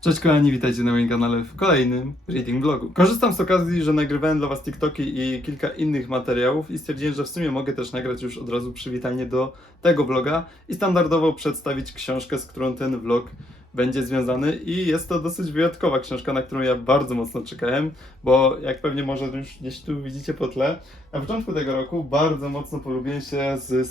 Cześć kochani, witajcie na moim kanale w kolejnym reading vlogu. Korzystam z okazji, że nagrywałem dla was TikToki i kilka innych materiałów i stwierdziłem, że w sumie mogę też nagrać już od razu przywitanie do tego vloga i standardowo przedstawić książkę, z którą ten vlog będzie związany i jest to dosyć wyjątkowa książka, na którą ja bardzo mocno czekałem, bo jak pewnie może już gdzieś tu widzicie po tle, na początku tego roku bardzo mocno polubiłem się z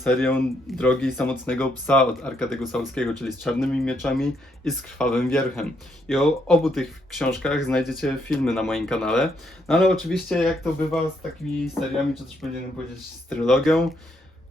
serią Drogi Samotnego Psa od Arkadiego Sałskiego, czyli z Czarnymi Mieczami i z Krwawym Wierchem. I o obu tych książkach znajdziecie filmy na moim kanale. No ale oczywiście, jak to bywa z takimi seriami, czy też powinienem powiedzieć z trylogią,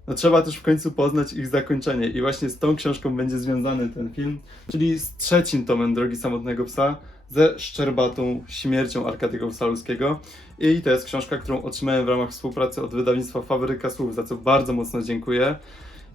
no trzeba też w końcu poznać ich zakończenie. I właśnie z tą książką będzie związany ten film, czyli z trzecim tomem Drogi Samotnego Psa, ze szczerbatą śmiercią Arkadiego Salskiego. I to jest książka, którą otrzymałem w ramach współpracy od wydawnictwa Fabryka Słów, za co bardzo mocno dziękuję.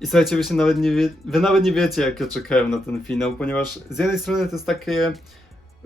I słuchajcie, wy, się nawet nie wie, wy nawet nie wiecie, jak ja czekałem na ten finał, ponieważ z jednej strony to jest takie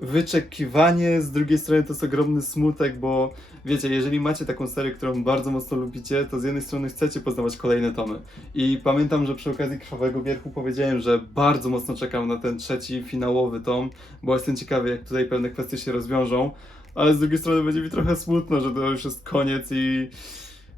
wyczekiwanie, z drugiej strony to jest ogromny smutek, bo wiecie, jeżeli macie taką serię, którą bardzo mocno lubicie, to z jednej strony chcecie poznawać kolejne tomy. I pamiętam, że przy okazji Krwawego Wierchu powiedziałem, że bardzo mocno czekam na ten trzeci, finałowy tom, bo jestem ciekawy, jak tutaj pewne kwestie się rozwiążą, ale z drugiej strony będzie mi trochę smutno, że to już jest koniec i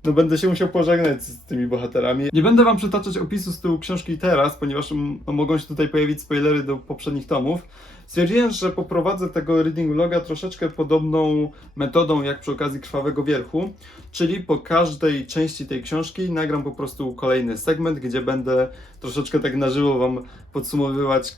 no będę się musiał pożegnać z tymi bohaterami. Nie będę wam przytaczać opisu z tyłu książki teraz, ponieważ no, mogą się tutaj pojawić spoilery do poprzednich tomów. Stwierdziłem, że poprowadzę tego reading vloga troszeczkę podobną metodą jak przy okazji Krwawego Wierchu, czyli po każdej części tej książki nagram po prostu kolejny segment, gdzie będę troszeczkę tak na żywo wam podsumowywać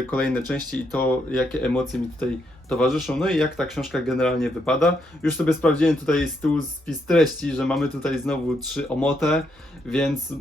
y, kolejne części i to, jakie emocje mi tutaj towarzyszą, no i jak ta książka generalnie wypada. Już sobie sprawdziłem tutaj z tyłu spis treści, że mamy tutaj znowu trzy omote, więc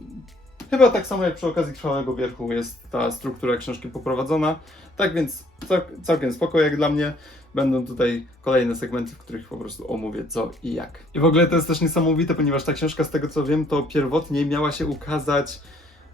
chyba tak samo jak przy okazji Krwawego Wierchu jest ta struktura książki poprowadzona. Tak więc cał, całkiem spoko jak dla mnie. Będą tutaj kolejne segmenty, w których po prostu omówię co i jak. I w ogóle to jest też niesamowite, ponieważ ta książka, z tego co wiem, to pierwotnie miała się ukazać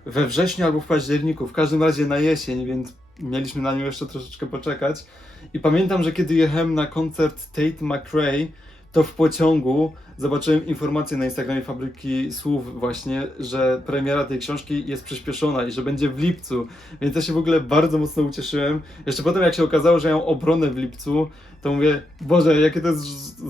we wrześniu albo w październiku, w każdym razie na jesień, więc mieliśmy na nią jeszcze troszeczkę poczekać. I pamiętam, że kiedy jechałem na koncert Tate McRae, to w pociągu zobaczyłem informację na Instagramie Fabryki Słów właśnie, że premiera tej książki jest przyspieszona i że będzie w lipcu, więc ja się w ogóle bardzo mocno ucieszyłem. Jeszcze potem jak się okazało, że ja ją obronę w lipcu, to mówię, Boże, jakie to jest zrz-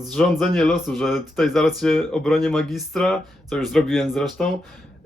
zrządzenie losu, że tutaj zaraz się obronię magistra, co już zrobiłem zresztą,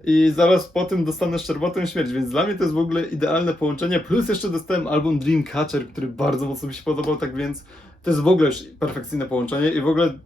i zaraz po tym dostanę szczerbatą śmierć, więc dla mnie to jest w ogóle idealne połączenie, plus jeszcze dostałem album Dreamcatcher, który bardzo mocno mi się podobał, tak więc to jest w ogóle już perfekcyjne połączenie i w ogóle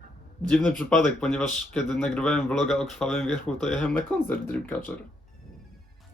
dziwny przypadek, ponieważ kiedy nagrywałem vloga o Krwawym Wierchu, to jechałem na koncert Dreamcatcher.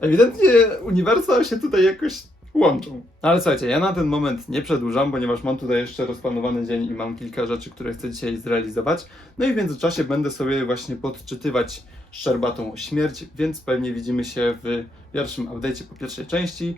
Ewidentnie uniwersa się tutaj jakoś łączą. No ale słuchajcie, ja na ten moment nie przedłużam, ponieważ mam tutaj jeszcze rozplanowany dzień i mam kilka rzeczy, które chcę dzisiaj zrealizować. No i w międzyczasie będę sobie właśnie podczytywać Szczerbatą Śmierć, więc pewnie widzimy się w pierwszym update'cie po pierwszej części.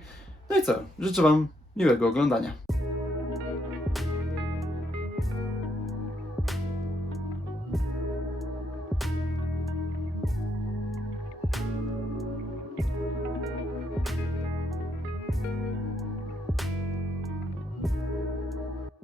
No i co? Życzę Wam miłego oglądania.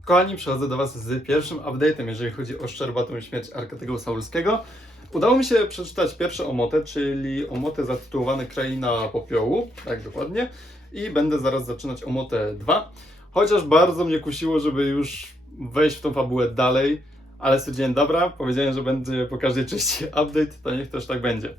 Kochani, przechodzę do Was z pierwszym update'em, jeżeli chodzi o szczerbatą śmierć Arkadiego Saulskiego. Udało mi się przeczytać pierwsze omotę, czyli omotę zatytułowane Kraina Popiołu, tak dokładnie, i będę zaraz zaczynać omotę 2. Chociaż bardzo mnie kusiło, żeby już wejść w tą fabułę dalej, ale stwierdziłem, dobra, powiedziałem, że będzie po każdej części update, to niech też tak będzie.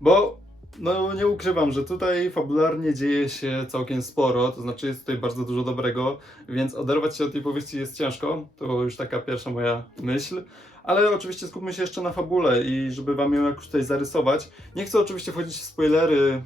Bo no nie ukrywam, że tutaj fabularnie dzieje się całkiem sporo, to znaczy jest tutaj bardzo dużo dobrego, więc oderwać się od tej powieści jest ciężko, to już taka pierwsza moja myśl. Ale oczywiście skupmy się jeszcze na fabule i żeby wam ją jakoś tutaj zarysować. Nie chcę oczywiście wchodzić w spoilery,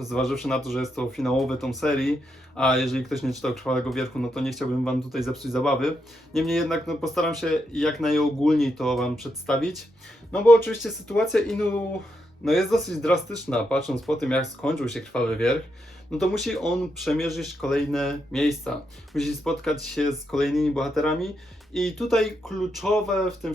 zważywszy na to, że jest to finałowy tom serii, a jeżeli ktoś nie czytał Krwawego Wierchu, no to nie chciałbym wam tutaj zepsuć zabawy. Niemniej jednak no, postaram się jak najogólniej to wam przedstawić. No bo oczywiście sytuacja Inu no jest dosyć drastyczna, patrząc po tym, jak skończył się Krwawy Wierch, no to musi on przemierzyć kolejne miejsca. Musi spotkać się z kolejnymi bohaterami i tutaj kluczowe w tym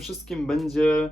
wszystkim będzie,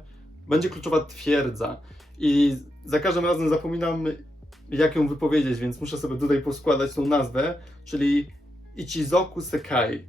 będzie kluczowa twierdza. I za każdym razem zapominam, jak ją wypowiedzieć, więc muszę sobie tutaj poskładać tą nazwę, czyli Ichizoku Sekai.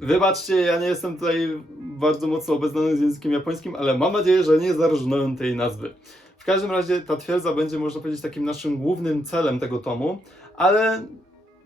Wybaczcie, ja nie jestem tutaj bardzo mocno obeznany z językiem japońskim, ale mam nadzieję, że nie zarżnąłem tej nazwy. W każdym razie ta twierdza będzie, można powiedzieć, takim naszym głównym celem tego tomu, ale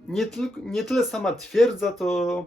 nie, tyl- nie tyle sama twierdza, to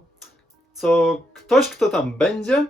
co ktoś, kto tam będzie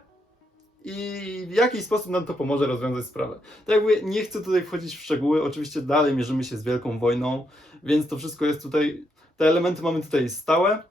i w jakiś sposób nam to pomoże rozwiązać sprawę. Tak jakby nie chcę tutaj wchodzić w szczegóły, oczywiście dalej mierzymy się z wielką wojną, więc to wszystko jest tutaj, te elementy mamy tutaj stałe,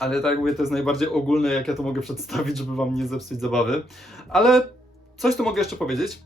ale tak jak mówię, to jest najbardziej ogólne, jak ja to mogę przedstawić, żeby wam nie zepsuć zabawy. Ale coś tu mogę jeszcze powiedzieć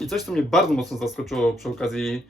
i coś, co mnie bardzo mocno zaskoczyło przy okazji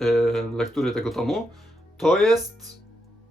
e, lektury tego tomu, to jest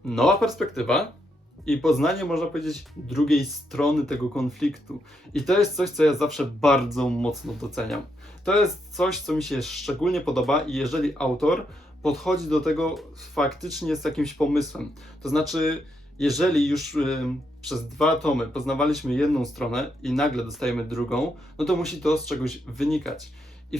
nowa perspektywa i poznanie, można powiedzieć, drugiej strony tego konfliktu. I to jest coś, co ja zawsze bardzo mocno doceniam. To jest coś, co mi się szczególnie podoba i jeżeli autor podchodzi do tego faktycznie z jakimś pomysłem. To znaczy, jeżeli już y, przez dwa tomy poznawaliśmy jedną stronę i nagle dostajemy drugą, no to musi to z czegoś wynikać. I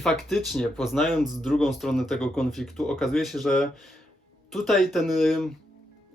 faktycznie, poznając drugą stronę tego konfliktu, okazuje się, że tutaj ten, y,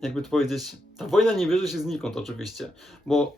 jakby to powiedzieć, ta wojna nie bierze się znikąd oczywiście, bo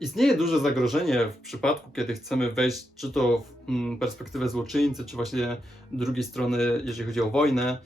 istnieje duże zagrożenie w przypadku, kiedy chcemy wejść czy to w mm, perspektywę złoczyńcy, czy właśnie drugiej strony, jeżeli chodzi o wojnę,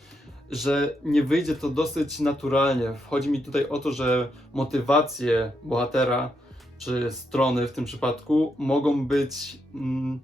że nie wyjdzie to dosyć naturalnie. Chodzi mi tutaj o to, że motywacje bohatera czy strony w tym przypadku mogą być mm,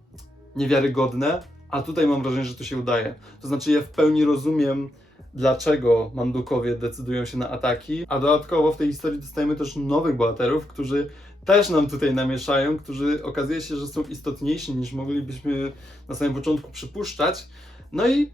niewiarygodne, a tutaj mam wrażenie, że to się udaje. To znaczy, ja w pełni rozumiem, dlaczego Mandukowie decydują się na ataki, a dodatkowo w tej historii dostajemy też nowych bohaterów, którzy też nam tutaj namieszają, którzy okazuje się, że są istotniejsi niż moglibyśmy na samym początku przypuszczać. No i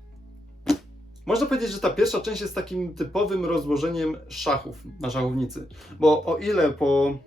można powiedzieć, że ta pierwsza część jest takim typowym rozłożeniem szachów na szachownicy. Bo o ile po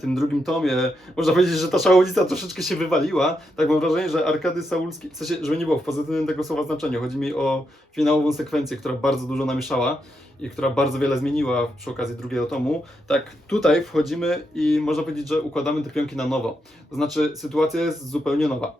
tym drugim tomie można powiedzieć, że ta szachownica troszeczkę się wywaliła, tak mam wrażenie, że Arkady Saulski, w sensie, żeby nie było w pozytywnym tego słowa znaczeniu, chodzi mi o finałową sekwencję, która bardzo dużo namieszała i która bardzo wiele zmieniła przy okazji drugiego tomu, tak tutaj wchodzimy i można powiedzieć, że układamy te pionki na nowo. To znaczy sytuacja jest zupełnie nowa.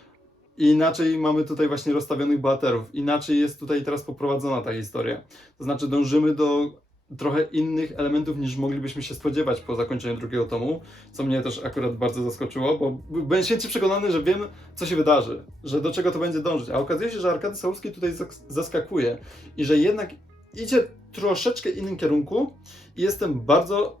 Inaczej mamy tutaj właśnie rozstawionych bohaterów, inaczej jest tutaj teraz poprowadzona ta historia. To znaczy dążymy do trochę innych elementów niż moglibyśmy się spodziewać po zakończeniu drugiego tomu, co mnie też akurat bardzo zaskoczyło, bo byłem święcie przekonany, że wiem, co się wydarzy, że do czego to będzie dążyć, a okazuje się, że Arkady Saulski tutaj zaskakuje i że jednak idzie troszeczkę innym kierunku i jestem bardzo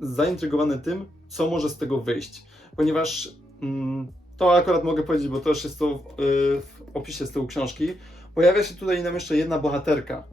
zaintrygowany tym, co może z tego wyjść, ponieważ mm, to akurat mogę powiedzieć, bo też jest to w, y, w opisie z tyłu książki, pojawia się tutaj nam jeszcze jedna bohaterka,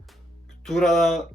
która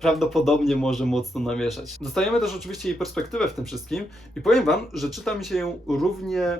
prawdopodobnie może mocno namieszać. Dostajemy też oczywiście jej perspektywę w tym wszystkim i powiem Wam, że czyta mi się ją równie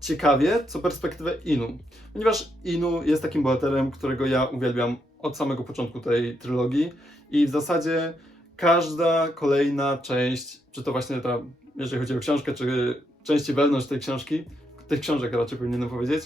ciekawie, co perspektywę Inu. Ponieważ Inu jest takim bohaterem, którego ja uwielbiam od samego początku tej trylogii i w zasadzie każda kolejna część, czy to właśnie ta, jeżeli chodzi o książkę, czy części wewnątrz tej książki, tych książek raczej powinienem powiedzieć,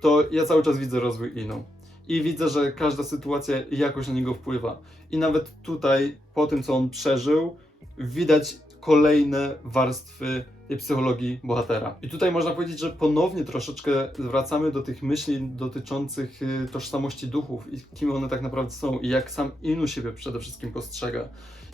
to ja cały czas widzę rozwój Inu. I widzę, że każda sytuacja jakoś na niego wpływa. I nawet tutaj, po tym co on przeżył, widać kolejne warstwy tej psychologii bohatera. I tutaj można powiedzieć, że ponownie troszeczkę wracamy do tych myśli dotyczących y, tożsamości duchów i kim one tak naprawdę są i jak sam Inu siebie przede wszystkim postrzega.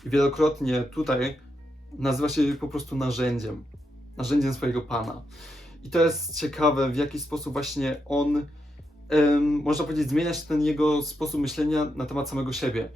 I wielokrotnie tutaj nazywa się po prostu narzędziem. Narzędziem swojego pana. I to jest ciekawe, w jaki sposób właśnie on, można powiedzieć, zmienia się ten jego sposób myślenia na temat samego siebie.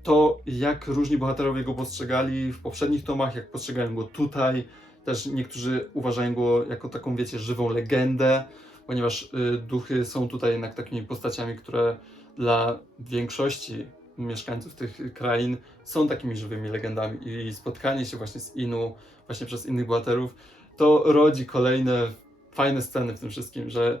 To, jak różni bohaterowie go postrzegali w poprzednich tomach, jak postrzegają go tutaj. Też niektórzy uważają go jako taką, wiecie, żywą legendę, ponieważ y, duchy są tutaj jednak takimi postaciami, które dla większości mieszkańców tych krain są takimi żywymi legendami. I spotkanie się właśnie z Inu, właśnie przez innych bohaterów, to rodzi kolejne fajne sceny w tym wszystkim, że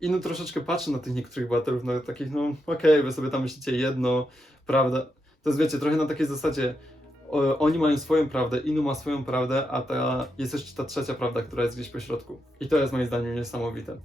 Inu troszeczkę patrzy na tych niektórych bohaterów, na takich, no okej, wy sobie tam myślicie jedno, prawda? To jest, wiecie, trochę na takiej zasadzie, o, oni mają swoją prawdę, Inu ma swoją prawdę, a ta, jest jeszcze ta trzecia prawda, która jest gdzieś po środku. I to jest moim zdaniem niesamowite.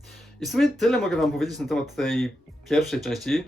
I w sumie tyle mogę wam powiedzieć na temat tej pierwszej części.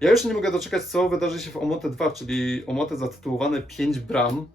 Ja już nie mogę doczekać, co wydarzy się w Omote 2, czyli Omote zatytułowane 5 bram.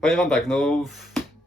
Powiem wam tak, no...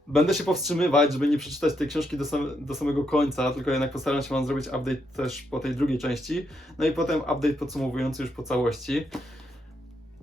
Będę się powstrzymywać, żeby nie przeczytać tej książki do, sam, do samego końca, tylko jednak postaram się wam zrobić update też po tej drugiej części. No i potem update podsumowujący już po całości.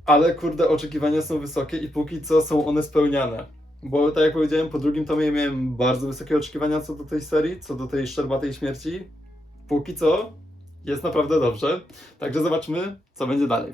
Ale kurde, oczekiwania są wysokie i póki co są one spełniane. Bo tak jak powiedziałem, po drugim tomie miałem bardzo wysokie oczekiwania co do tej serii, co do tej szczerbatej śmierci. Póki co jest naprawdę dobrze. Także zobaczmy, co będzie dalej.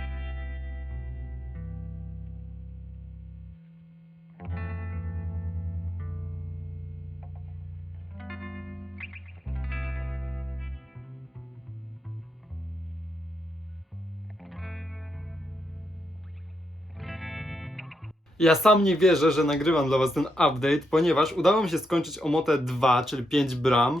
Ja sam nie wierzę, że nagrywam dla was ten update, ponieważ udało mi się skończyć Omotę 2, czyli 5 bram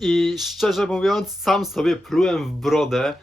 i szczerze mówiąc sam sobie plułem w brodę,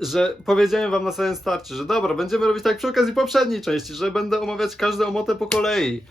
że powiedziałem wam na samym starcie, że dobra, będziemy robić tak przy okazji poprzedniej części, że będę omawiać każdą Omotę po kolei.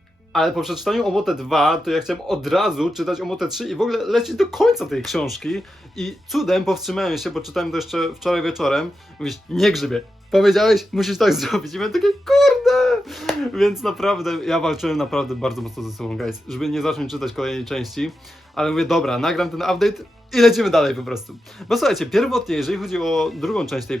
Ale po przeczytaniu Omotę 2, to ja chciałem od razu czytać Omotę 3 i w ogóle lecieć do końca tej książki i cudem powstrzymałem się, bo czytałem to jeszcze wczoraj wieczorem. Mówisz, nie grzybie. Powiedziałeś, musisz tak zrobić. I miałem takie, kurde! Więc naprawdę, ja walczyłem naprawdę bardzo mocno ze sobą, guys, żeby nie zacząć czytać kolejnej części. Ale mówię, dobra, nagram ten update i lecimy dalej po prostu. Bo słuchajcie, pierwotnie, jeżeli chodzi o drugą część tej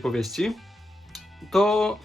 powieści, to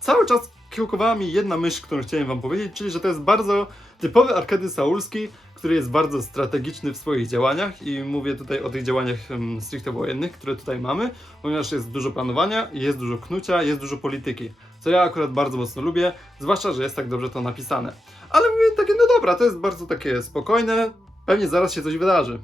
cały czas kiełkowała mi jedna myśl, którą chciałem wam powiedzieć, czyli że to jest bardzo typowy Arkady Saulski, który jest bardzo strategiczny w swoich działaniach i mówię tutaj o tych działaniach um, stricte wojennych, które tutaj mamy, ponieważ jest dużo planowania, jest dużo knucia, jest dużo polityki, co ja akurat bardzo mocno lubię, zwłaszcza, że jest tak dobrze to napisane. Ale mówię takie, no dobra, to jest bardzo takie spokojne, pewnie zaraz się coś wydarzy.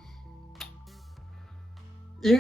I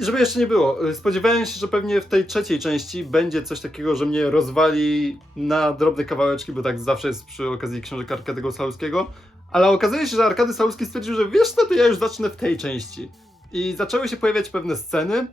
żeby jeszcze nie było, y, spodziewałem się, że pewnie w tej trzeciej części będzie coś takiego, że mnie rozwali na drobne kawałeczki, bo tak zawsze jest przy okazji książek Arkadego Saulskiego. Ale okazuje się, że Arkady Saulski stwierdził, że wiesz co, to ja już zacznę w tej części. I zaczęły się pojawiać pewne sceny.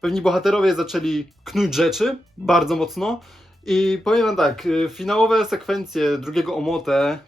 Pewni bohaterowie zaczęli knuć rzeczy bardzo mocno. I powiem wam tak, y, finałowe sekwencje drugiego Omotę.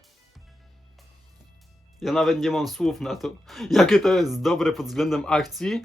Ja nawet nie mam słów na to, jakie to jest dobre pod względem akcji.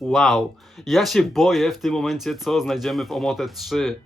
Wow. Ja się boję w tym momencie, co znajdziemy w Omotę 3.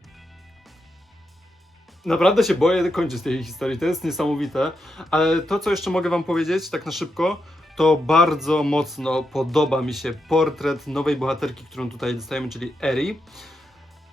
Naprawdę się boję kończyć tej historii, to jest niesamowite. Ale to, co jeszcze mogę wam powiedzieć, tak na szybko, to bardzo mocno podoba mi się portret nowej bohaterki, którą tutaj dostajemy, czyli Eri.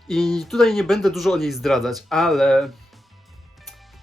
I tutaj nie będę dużo o niej zdradzać, ale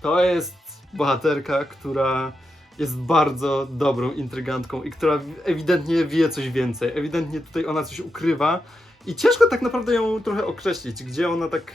to jest bohaterka, która jest bardzo dobrą intrygantką i która ewidentnie wie coś więcej. Ewidentnie tutaj ona coś ukrywa i ciężko tak naprawdę ją trochę określić, gdzie ona tak.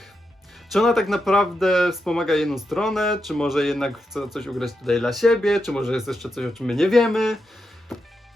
Czy ona tak naprawdę wspomaga jedną stronę, czy może jednak chce coś ugrać tutaj dla siebie, czy może jest jeszcze coś, o czym my nie wiemy.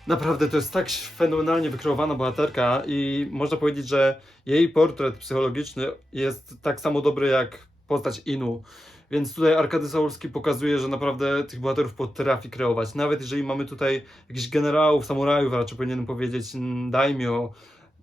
Naprawdę to jest tak fenomenalnie wykreowana bohaterka i można powiedzieć, że jej portret psychologiczny jest tak samo dobry jak postać Inu. Więc tutaj Arkady Saulski pokazuje, że naprawdę tych bohaterów potrafi kreować. Nawet jeżeli mamy tutaj jakichś generałów, samurajów, raczej powinienem powiedzieć daimyo,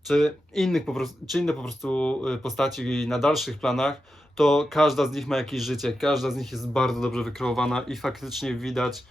czy, innych po prostu, czy inne po prostu y, postaci na dalszych planach, to każda z nich ma jakieś życie, każda z nich jest bardzo dobrze wykreowana i faktycznie widać,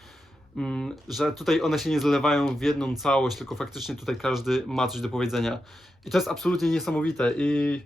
mm, że tutaj one się nie zlewają w jedną całość, tylko faktycznie tutaj każdy ma coś do powiedzenia. I to jest absolutnie niesamowite i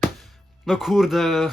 no kurde,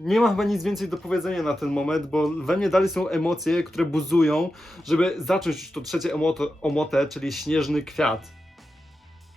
nie ma chyba nic więcej do powiedzenia na ten moment, bo we mnie dalej są emocje, które buzują, żeby zacząć już to trzecie omotę, omotę czyli śnieżny kwiat.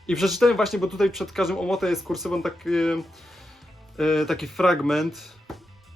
I przeczytałem właśnie, bo tutaj przed każdym omotę jest kursywą taki, e, taki fragment,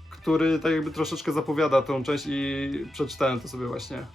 który tak jakby troszeczkę zapowiada tą część i przeczytałem to sobie właśnie.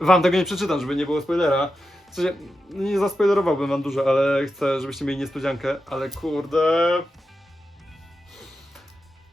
Wam tego nie przeczytam, żeby nie było spoilera. W sensie, nie zaspoilerowałbym wam dużo, ale chcę, żebyście mieli niespodziankę, ale kurde...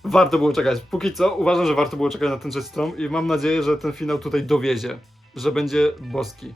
Warto było czekać. Póki co uważam, że warto było czekać na ten tom i mam nadzieję, że ten finał tutaj dowiezie. Że będzie boski.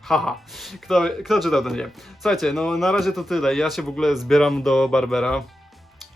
Haha. Kto, kto czytał, ten wie. Słuchajcie, no na razie to tyle. Ja się w ogóle zbieram do Barbera,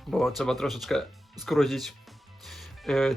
bo trzeba troszeczkę skrócić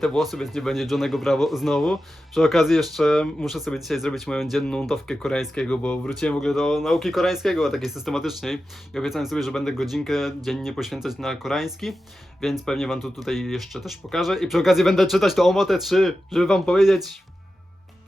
te włosy, więc nie będzie Johnego Bravo znowu. Przy okazji jeszcze muszę sobie dzisiaj zrobić moją dzienną dawkę koreańskiego, bo wróciłem w ogóle do nauki koreańskiego, takiej systematycznej i obiecałem sobie, że będę godzinkę dziennie poświęcać na koreański, więc pewnie wam to tutaj jeszcze też pokażę i przy okazji będę czytać to Omotę 3, żeby wam powiedzieć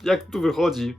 jak tu wychodzi.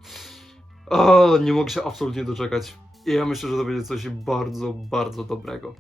O, nie mogę się absolutnie doczekać. I ja myślę, że to będzie coś bardzo, bardzo dobrego.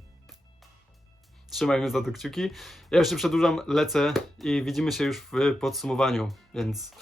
Trzymajmy za to kciuki. Ja jeszcze przedłużam, lecę i widzimy się już w podsumowaniu, więc.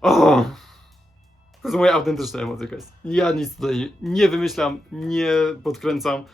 O! To są moje autentyczne emocje, guys. Ja nic tutaj nie wymyślam, nie podkręcam.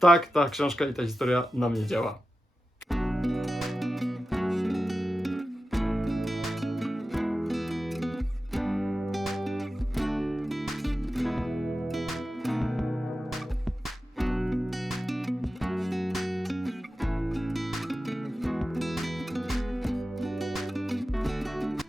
Tak, ta książka i ta historia na mnie działa.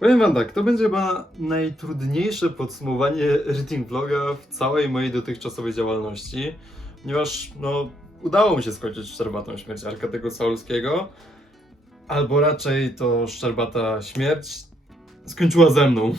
Powiem wam tak, to będzie chyba najtrudniejsze podsumowanie reading vloga w całej mojej dotychczasowej działalności, ponieważ no, udało mi się skończyć czerwatą śmierć Arkadego Saulskiego albo raczej to szczerbata śmierć skończyła ze mną.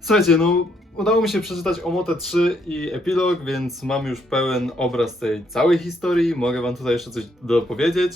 Słuchajcie, no udało mi się przeczytać Omotę 3 i epilog, więc mam już pełen obraz tej całej historii. Mogę wam tutaj jeszcze coś dopowiedzieć,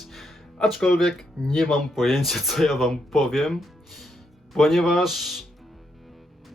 aczkolwiek nie mam pojęcia, co ja wam powiem, ponieważ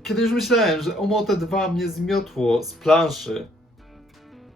kiedy już myślałem, że Omotę 2 mnie zmiotło z planszy,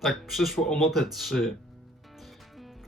tak przyszło Omotę 3,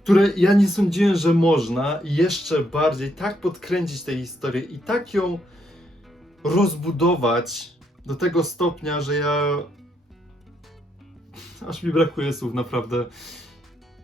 które ja nie sądziłem, że można jeszcze bardziej tak podkręcić tę historię i tak ją rozbudować do tego stopnia, że ja. Aż mi brakuje słów, naprawdę.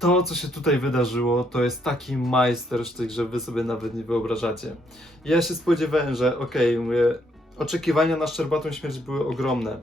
To, co się tutaj wydarzyło, to jest taki majstersztyk, że wy sobie nawet nie wyobrażacie. Ja się spodziewałem, że okej, mówię, oczekiwania na Szczerbatą Śmierć były ogromne.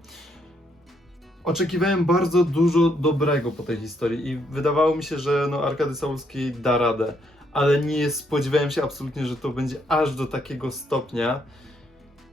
Oczekiwałem bardzo dużo dobrego po tej historii i wydawało mi się, że no, Arkady Saulski da radę, ale nie spodziewałem się absolutnie, że to będzie aż do takiego stopnia,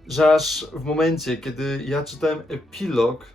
że aż w momencie, kiedy ja czytałem epilog,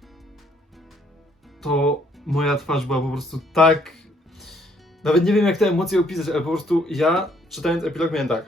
to moja twarz była po prostu tak. Nawet nie wiem, jak te emocje opisać, ale po prostu ja czytając epilog miałem tak.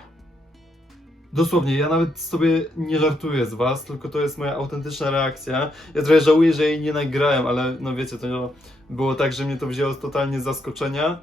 Dosłownie, ja nawet sobie nie żartuję z was, tylko to jest moja autentyczna reakcja. Ja trochę żałuję, że jej nie nagrałem, ale no wiecie, to było tak, że mnie to wzięło totalnie z zaskoczenia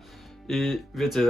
i wiecie,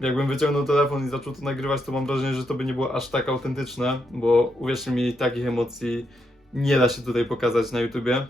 jakbym wyciągnął telefon i zaczął to nagrywać, to mam wrażenie, że to by nie było aż tak autentyczne, bo uwierzcie mi, takich emocji nie da się tutaj pokazać na YouTubie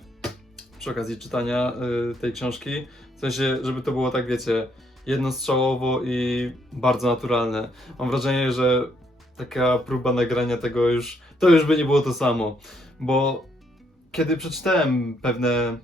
przy okazji czytania y, tej książki. W sensie, żeby to było tak, wiecie, jednostrzałowo i bardzo naturalne. Mam wrażenie, że taka próba nagrania tego już, to już by nie było to samo, bo kiedy przeczytałem pewne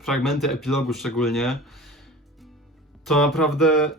fragmenty epilogu szczególnie, to naprawdę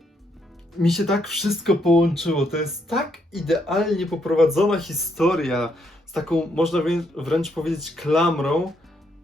mi się tak wszystko połączyło. To jest tak idealnie poprowadzona historia z taką, można wrę- wręcz powiedzieć, klamrą,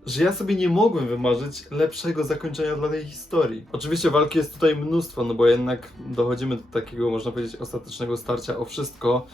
że ja sobie nie mogłem wymarzyć lepszego zakończenia dla tej historii. Oczywiście walki jest tutaj mnóstwo, no bo jednak dochodzimy do takiego, można powiedzieć, ostatecznego starcia o wszystko.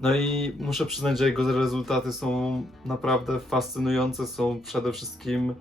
No i muszę przyznać, że jego rezultaty są naprawdę fascynujące, są przede wszystkim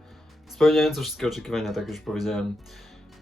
spełniające wszystkie oczekiwania, tak już powiedziałem.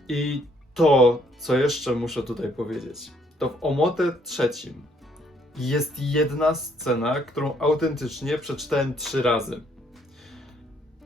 I to, co jeszcze muszę tutaj powiedzieć, to w Omote trzecim jest jedna scena, którą autentycznie przeczytałem trzy razy.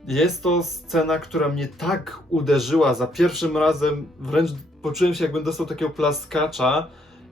Jest to scena, która mnie tak uderzyła za pierwszym razem, wręcz poczułem się, jakbym dostał takiego plaskacza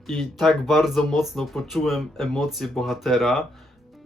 i tak bardzo mocno poczułem emocje bohatera,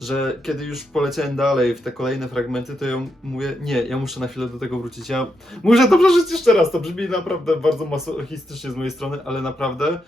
że kiedy już poleciałem dalej w te kolejne fragmenty, to ja mówię, nie, ja muszę na chwilę do tego wrócić. Ja muszę to przeżyć jeszcze raz. To brzmi naprawdę bardzo masochistycznie z mojej strony, ale naprawdę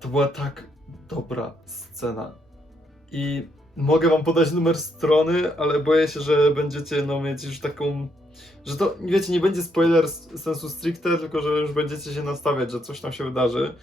to była tak dobra scena. I mogę wam podać numer strony, ale boję się, że będziecie no, mieć już taką. Że to, wiecie, nie będzie spoiler sensu stricte, tylko że już będziecie się nastawiać, że coś tam się wydarzy.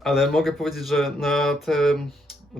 Ale mogę powiedzieć, że na te.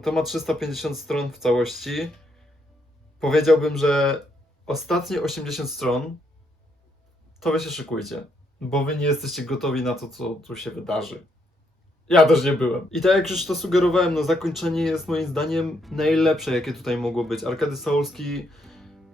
To ma 350 stron w całości. Powiedziałbym, że ostatnie 80 stron to wy się szykujcie, bo wy nie jesteście gotowi na to, co tu się wydarzy. Ja też nie byłem. I tak jak już to sugerowałem, no zakończenie jest moim zdaniem najlepsze, jakie tutaj mogło być. Arkady Saulski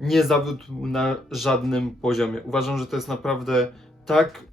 nie zawiódł na żadnym poziomie. Uważam, że to jest naprawdę tak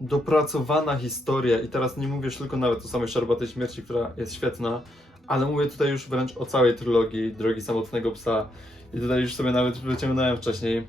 dopracowana historia i teraz nie mówię już tylko nawet o samej Szczerbatej Śmierci, która jest świetna, ale mówię tutaj już wręcz o całej trylogii Drogi Samotnego Psa i tutaj już sobie nawet wyciągnąłem wcześniej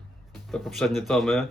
te poprzednie tomy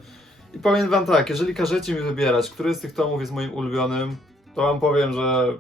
i powiem wam tak, jeżeli każecie mi wybierać, który z tych tomów jest moim ulubionym, to wam powiem, że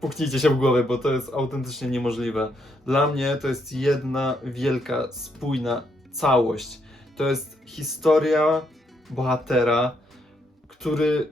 puknijcie się w głowę, bo to jest autentycznie niemożliwe. Dla mnie to jest jedna wielka, spójna całość. To jest historia bohatera, który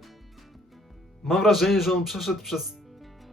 mam wrażenie, że on przeszedł przez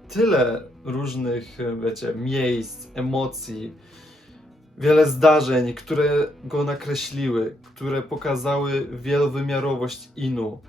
tyle różnych, wiecie, miejsc, emocji, wiele zdarzeń, które go nakreśliły, które pokazały wielowymiarowość Inu.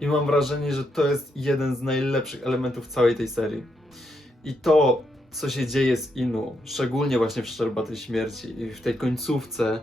I mam wrażenie, że to jest jeden z najlepszych elementów całej tej serii. I to, co się dzieje z Inu, szczególnie właśnie w Szczerbatej Śmierci i w tej końcówce.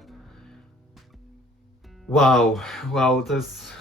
Wow, wow, to jest.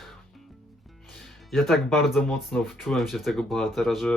Ja tak bardzo mocno wczułem się w tego bohatera, że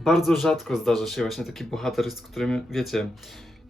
bardzo rzadko zdarza się właśnie taki bohater, z którym, wiecie,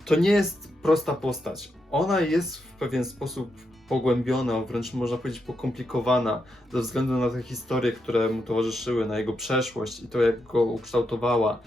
to nie jest prosta postać. Ona jest w pewien sposób pogłębiona, wręcz można powiedzieć pokomplikowana, ze względu na te historie, które mu towarzyszyły, na jego przeszłość i to, jak go ukształtowała.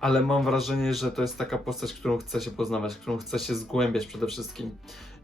Ale mam wrażenie, że to jest taka postać, którą chce się poznawać, którą chce się zgłębiać przede wszystkim.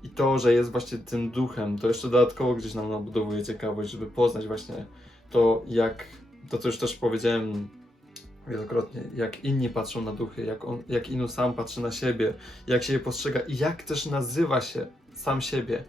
I to, że jest właśnie tym duchem, to jeszcze dodatkowo gdzieś nam nabudowuje ciekawość, żeby poznać właśnie to, jak to, co już też powiedziałem wielokrotnie, jak inni patrzą na duchy, jak, on, jak Inu sam patrzy na siebie, jak się je postrzega i jak też nazywa się sam siebie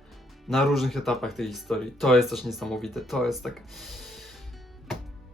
na różnych etapach tej historii. To jest też niesamowite. To jest tak.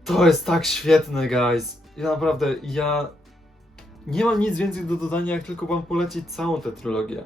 To jest tak świetne, guys. Ja naprawdę, ja nie mam nic więcej do dodania, jak tylko wam polecić całą tę trylogię.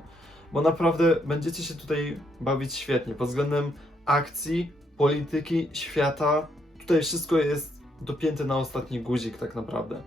Bo naprawdę będziecie się tutaj bawić świetnie pod względem akcji, polityki, świata. Tutaj wszystko jest dopięte na ostatni guzik, tak naprawdę.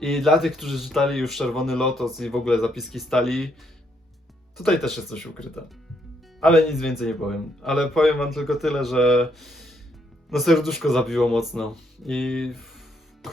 I dla tych, którzy czytali już Czerwony Lotos i w ogóle zapiski stali, tutaj też jest coś ukryte. Ale nic więcej nie powiem. Ale powiem wam tylko tyle, że no serduszko zabiło mocno. I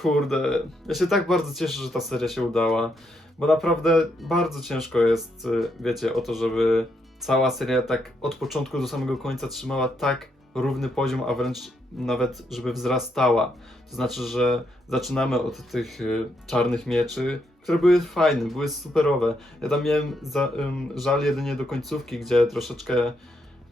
kurde, ja się tak bardzo cieszę, że ta seria się udała. Bo naprawdę bardzo ciężko jest, y, wiecie, o to, żeby cała seria tak od początku do samego końca trzymała tak równy poziom, a wręcz nawet, żeby wzrastała. To znaczy, że zaczynamy od tych y, czarnych mieczy, które były fajne, były superowe. Ja tam miałem za, ym, żal jedynie do końcówki, gdzie troszeczkę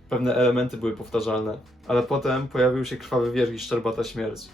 pewne elementy były powtarzalne. Ale potem pojawił się Krwawy Wierch i Szczerbata Śmierć,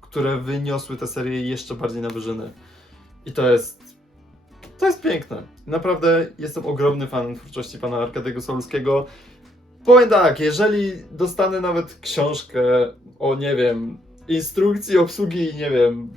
które wyniosły tę serię jeszcze bardziej na wyżyny. I to jest... To jest piękne. Naprawdę jestem ogromny fan twórczości pana Arkadiego Solskiego. Powiem tak, jeżeli dostanę nawet książkę o, nie wiem, instrukcji obsługi, nie wiem,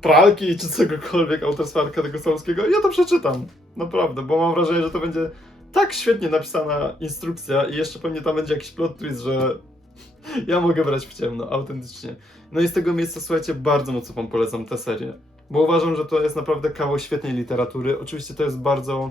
pralki czy czegokolwiek autorstwa Arkadiego Solskiego, ja to przeczytam. Naprawdę, bo mam wrażenie, że to będzie tak świetnie napisana instrukcja i jeszcze pewnie tam będzie jakiś plot twist, że ja mogę brać w ciemno, autentycznie. No i z tego miejsca, słuchajcie, bardzo mocno wam polecam tę serię, bo uważam, że to jest naprawdę kawał świetnej literatury. Oczywiście to jest bardzo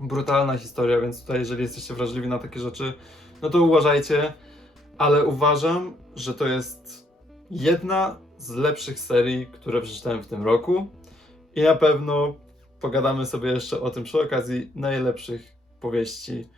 brutalna historia, więc tutaj jeżeli jesteście wrażliwi na takie rzeczy, no to uważajcie, ale uważam, że to jest jedna z lepszych serii, które przeczytałem w tym roku i na pewno pogadamy sobie jeszcze o tym przy okazji najlepszych powieści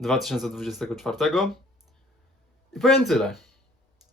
2024. I powiem tyle.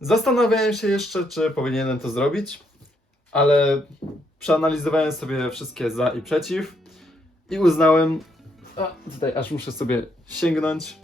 Zastanawiałem się jeszcze, czy powinienem to zrobić, ale przeanalizowałem sobie wszystkie za i przeciw i uznałem, a tutaj aż muszę sobie sięgnąć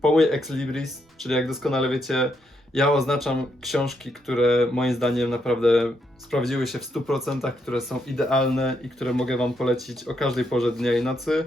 po mój Ex Libris, czyli jak doskonale wiecie, ja oznaczam książki, które moim zdaniem naprawdę sprawdziły się w 100%, które są idealne i które mogę Wam polecić o każdej porze dnia i nocy.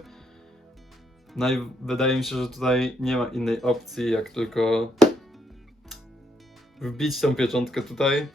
No i wydaje mi się, że tutaj nie ma innej opcji, jak tylko wbić tą pieczątkę tutaj.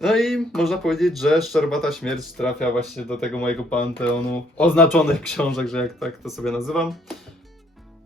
No i można powiedzieć, że Szczerbata Śmierć trafia właśnie do tego mojego panteonu oznaczonych książek, że jak tak to sobie nazywam.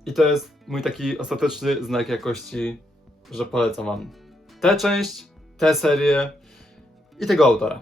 I to jest mój taki ostateczny znak jakości, że polecam wam tę część, tę serię i tego autora.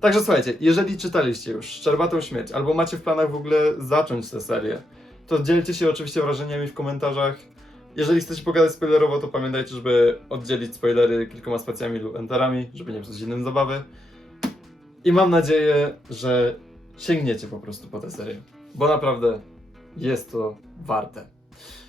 Także słuchajcie, jeżeli czytaliście już Szczerbatą Śmierć, albo macie w planach w ogóle zacząć tę serię, to dzielcie się oczywiście wrażeniami w komentarzach. Jeżeli chcecie pogadać spoilerowo, to pamiętajcie, żeby oddzielić spoilery kilkoma spacjami lub enterami, żeby nie psuć innym zabawy. I mam nadzieję, że sięgniecie po prostu po tę serię, bo naprawdę jest to warte.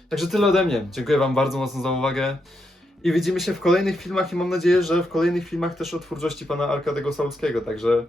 Także tyle ode mnie. Dziękuję Wam bardzo mocno za uwagę. I widzimy się w kolejnych filmach i mam nadzieję, że w kolejnych filmach też o twórczości pana Arkadego Solskiego. Także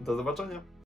do zobaczenia.